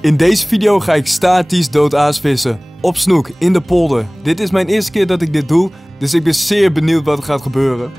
In deze video ga ik statisch doodaas vissen. Op snoek, in de polder. Dit is mijn eerste keer dat ik dit doe, dus ik ben zeer benieuwd wat er gaat gebeuren.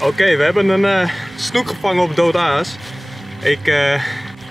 Oké, we hebben een uh, snoek gevangen op doodaas. Ik, uh,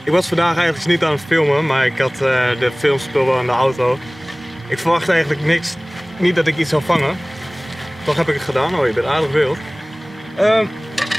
ik was vandaag eigenlijk niet aan het filmen, maar ik had uh, de filmspul wel in de auto. Ik verwacht eigenlijk niks, niet dat ik iets zou vangen. Toch heb ik het gedaan. Oh, je bent aardig wild. Uh,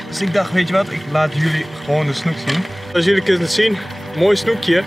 dus ik dacht, weet je wat, ik laat jullie gewoon de snoek zien. Als jullie kunnen zien, mooi snoekje.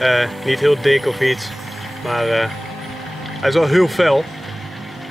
Uh, niet heel dik of iets, maar uh, hij is wel heel fel.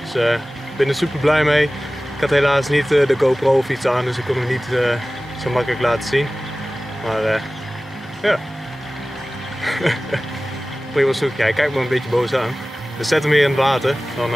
Dus uh, ik ben er super blij mee. Ik had helaas niet de GoPro of iets aan, dus ik kon hem niet zo makkelijk laten zien. Maar ja. Prima snoekje. Hij kijkt me een beetje boos aan. We zetten hem weer in het water, dan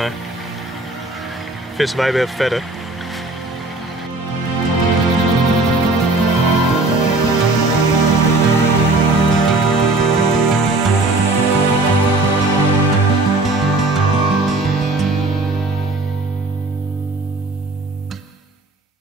vissen wij weer verder.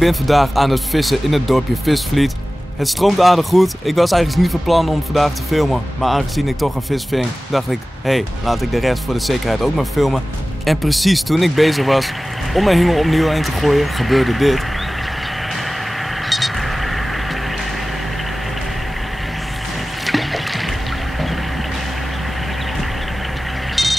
Ben vandaag aan het vissen in het dorpje Visvliet. Het stroomt aardig goed. Ik was eigenlijk niet van plan om vandaag te filmen. Maar aangezien ik toch een vis ving, dacht ik... Hé, hey, laat ik de rest voor de zekerheid ook maar filmen. En precies toen ik bezig was om mijn hengel opnieuw in te gooien, gebeurde dit.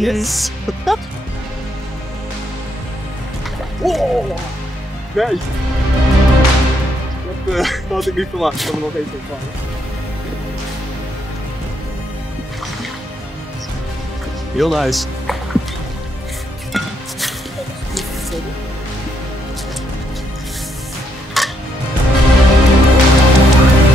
Yes! oh, nice! Dat uh, had ik niet verwacht. Ik kan er nog even vangen. Heel nice.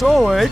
Hé.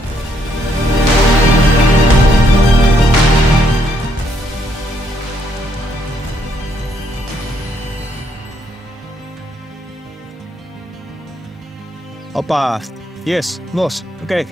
Hoppa. Yes, los. Oké.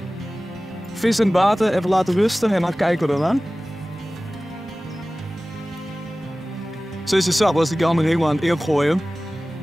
Vis in het water, even laten rusten en dan kijken we eraan. Zo is het was ik allemaal helemaal aan het ingooien.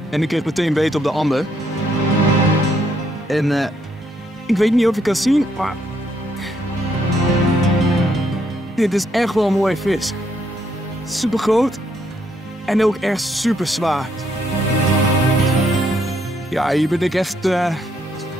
En ik kreeg meteen beet op de ander. En uh, ik weet niet of je kan zien, maar... Dit is echt wel een mooie vis. Super groot. En ook echt super zwaar. Ja, hier ben ik echt, uh,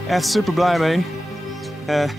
echt super blij mee. Uh,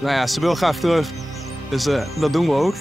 nou ja, ze wil graag terug. Dus dat doen we ook.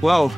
Wauw.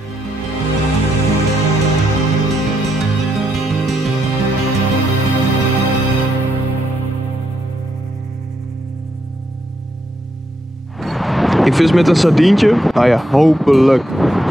Vis met een sardientje. Nou ja, hopelijk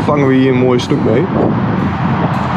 vangen we hier een mooie snoek mee.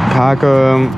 Ik haak hem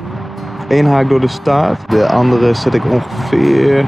één haak door de staart. De andere zet ik ongeveer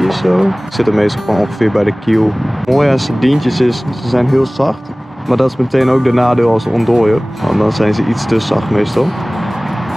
hier zo. Ik zet hem meestal gewoon ongeveer bij de kiel. Mooi aan sardientjes is, ze zijn heel zacht. Maar dat is meteen ook de nadeel als ze ontdooien. Want dan zijn ze iets te zacht meestal.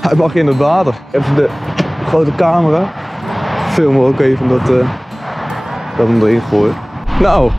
Hij mag in het water. Even de grote camera. Filmen ook even dat, uh, dat hem erin gooien. Nou,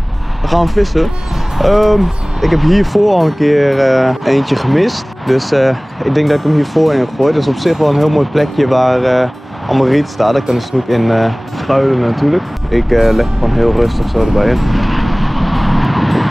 gaan vissen. Um, ik heb hiervoor al een keer uh, eentje gemist. Dus uh, ik denk dat ik hem hiervoor in gooi. Dat is op zich wel een heel mooi plekje waar uh, allemaal riet staat. Daar kan de snoek in schuilen natuurlijk. Ik leg gewoon heel rustig zo erbij in.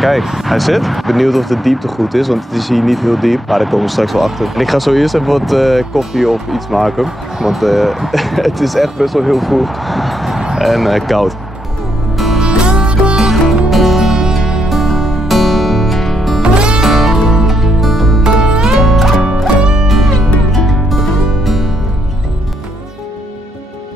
Kijk, hij zit. Benieuwd of de diepte goed is, want het is hier niet heel diep. Maar daar komen we straks wel achter. En ik ga zo eerst even wat koffie of iets maken. Want het is echt best wel heel vroeg en koud.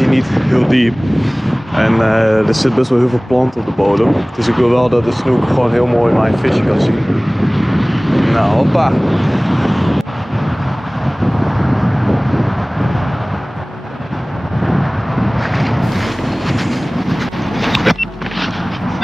is niet heel diep. En eh, er zit best wel heel veel planten op de bodem. Dus ik wil wel dat de snoek gewoon heel mooi mijn visje kan zien. Nou, hoppa.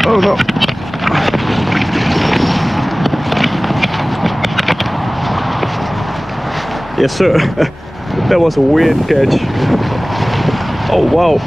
Oh no. Yes sir. that was a weird catch. Oh, wow.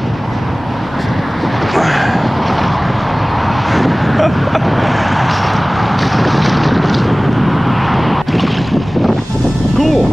cool.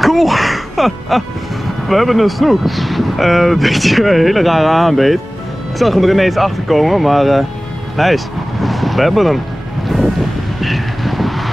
Cool. We hebben een snoek. Eh, een beetje een hele rare aanbeet. Ik zag hem er ineens achter komen, maar uh, nice. We hebben hem.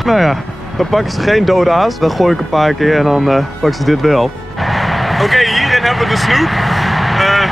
Nou ja, dan pakken ze geen dode aas. Dan gooi ik een paar keer en dan uh, pakken ze dit wel. Oké, hebben de snoek. Uh,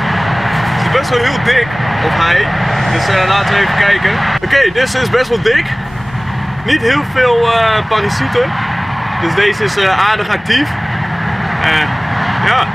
het is best wel heel dik, of hij. Dus uh, laten we even kijken. Oké, deze is best wel dik. Niet heel veel parasieten. Dus deze is aardig actief. ja,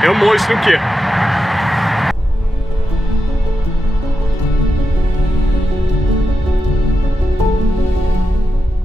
heel mooi snoekje.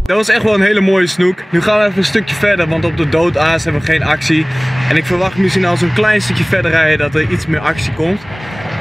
Dat was echt wel een hele mooie snoek. Nu gaan we even een stukje verder, want op de doodaas hebben we geen actie. En ik verwacht misschien als een klein stukje verder rijden dat er iets meer actie komt.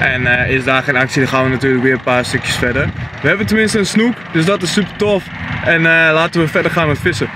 En uh, is daar geen actie, dan gaan we natuurlijk weer een paar stukjes verder. We hebben tenminste een snoek, dus dat is super tof. En uh, laten we verder gaan met vissen.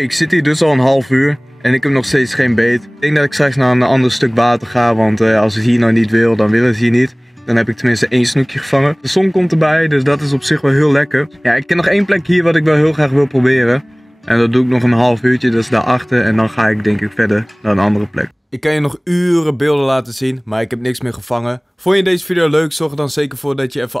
Zit hier dus al een half uur en ik heb nog steeds geen beet. Ik denk dat ik straks naar een ander stuk water ga, want uh, als het hier nou niet wil, dan wil het hier niet. Dan heb ik tenminste één snoekje gevangen. De zon komt erbij, dus dat is op zich wel heel lekker. Ja, ik ken nog één plek hier wat ik wel heel graag wil proberen. En dat doe ik nog een half uurtje, dat is daarachter. En dan ga ik denk ik verder naar een andere plek. Ik kan je nog uren beelden laten zien, maar ik heb niks meer gevangen. Vond je deze video leuk, zorg er dan zeker voor dat je even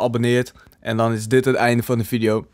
abonneert. En dan is dit het einde van de video.